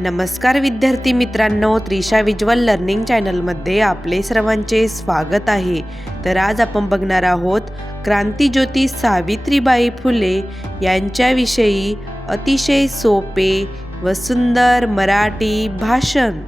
नमस्कार विद्यार्थी मित्रांनो त्रिशा विज्युअल लर्निंग चॅनलमध्ये आपले सर्वांचे स्वागत आहे. तर आज आपण बघणार आहोत क्रांतीज्योती सावित्रीबाई फुले यांच्याविषयी अतिशय सोपे व सुंदर मराठी भाषण.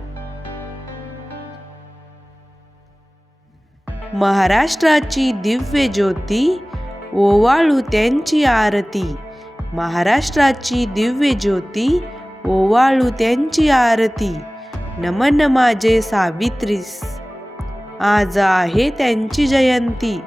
महाराष्ट्राची दिव्य ज्योती ओवाळू त्यांची आरती. महाराष्ट्राची दिव्य ज्योती ओवाळू त्यांची आरती. नमन माझे सावित्रीस. आज आहे त्यांची जयंती.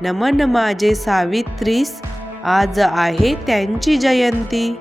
नमन माझे सावित्रीस. आज आहे त्यांची जयंती.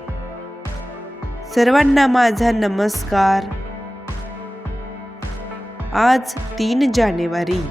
सर्वांना माझा नमस्कार. आज तीन जानेवारी.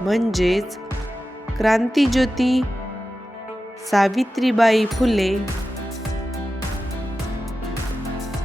म्हणजेच क्रांतीज्योती सावित्रीबाई फुले.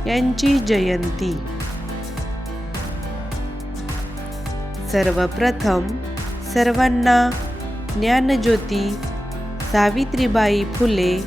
यांची जयंती. सर्वप्रथम सर्वांना ज्ञानज्योती सावित्रीबाई फुले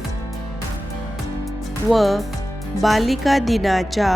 व बालिका दिनाच्या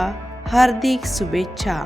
हार्दिक शुभेच्छा.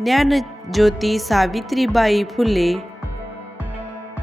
ज्ञानज्योती सावित्रीबाई फुले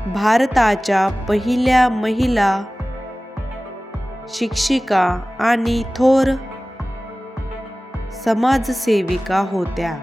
भारताच्या पहिल्या महिला शिक्षिका आणि थोर समाजसेविका होत्या.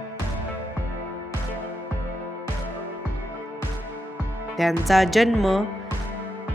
त्यांचा जन्म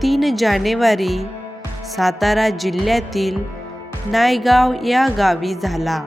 तीन जानेवारी सातारा जिल्ह्यातील नायगाव या गावी झाला.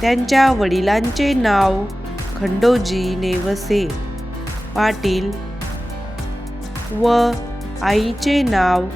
त्यांच्या वडिलांचे नाव खंडोजी नेवसे पाटील व आईचे नाव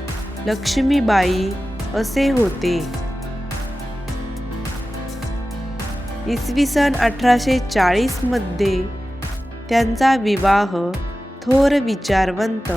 लक्ष्मीबाई असे होते. इसवी सन अठराशे चाळीसमध्ये त्यांचा विवाह थोर विचारवंत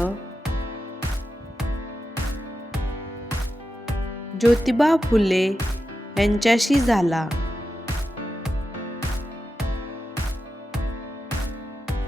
ज्योतिबा फुले यांच्याशी झाला.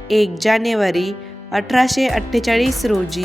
एक जानेवारी अठराशे अठ्ठेचाळीस रोजी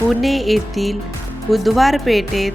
पुणे येथील बुधवार पेठेत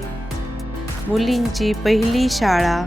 मुलींची पहिली शाळा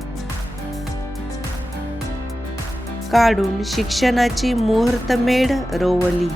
काढून शिक्षणाची मुहूर्तमेढ रोवली.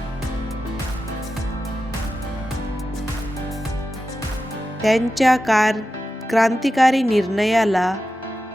त्यांच्या कार क्रांतिकारी निर्णयाला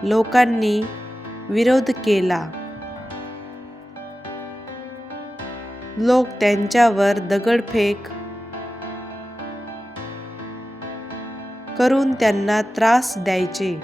लोकांनी विरोध केला. लोक त्यांच्यावर दगडफेक करून त्यांना त्रास द्यायचे.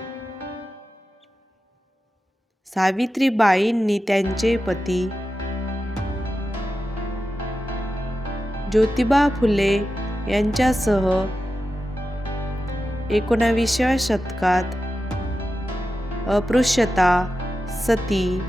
सावित्रीबाईंनी त्यांचे पती ज्योतिबा फुले यांच्यासह एकोणावीसव्या शतकात अस्पृश्यता सती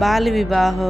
बालविवाह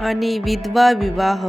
आणि विधवा विवाह.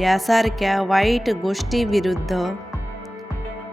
यासारख्या वाईट गोष्टीविरुद्ध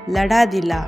लढा दिला.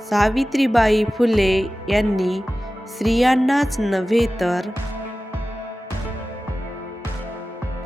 सावित्रीबाई फुले यांनी स्त्रियांनाच नव्हे तर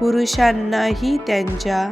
पुरुषांनाही त्यांच्या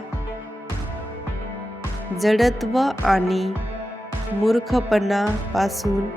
जडत्व आणि मूर्खपणापासून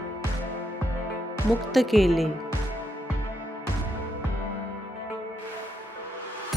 मुक्त केले.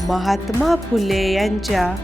महात्मा फुले यांच्या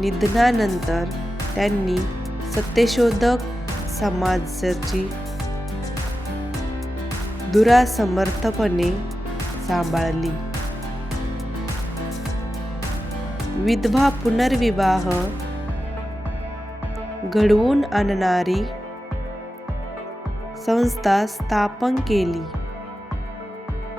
निधनानंतर त्यांनी सत्यशोधक समाजाची दुरासमर्थपणे सांभाळली. विधवा पुनर्विवाह घडवून आणणारी संस्था स्थापन केली.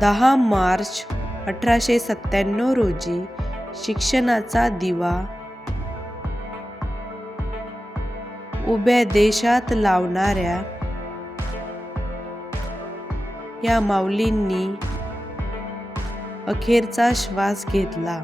दहा मार्च अठराशे सत्त्याण्णव रोजी शिक्षणाचा दिवा उभ्या देशात लावणाऱ्या या माऊलींनी अखेरचा श्वास घेतला.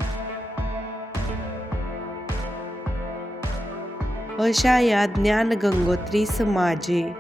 अशा या ज्ञान गंगोत्रीस माझे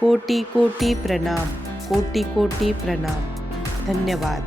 कोटी कोटी प्रणाम कोटी कोटी प्रणाम. धन्यवाद.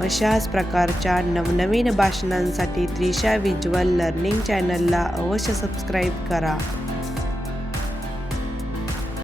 अशाच प्रकारच्या नवनवीन भाषणांसाठी त्रिशा विज्युअल लर्निंग चॅनलला अवश्य सबस्क्राईब करा.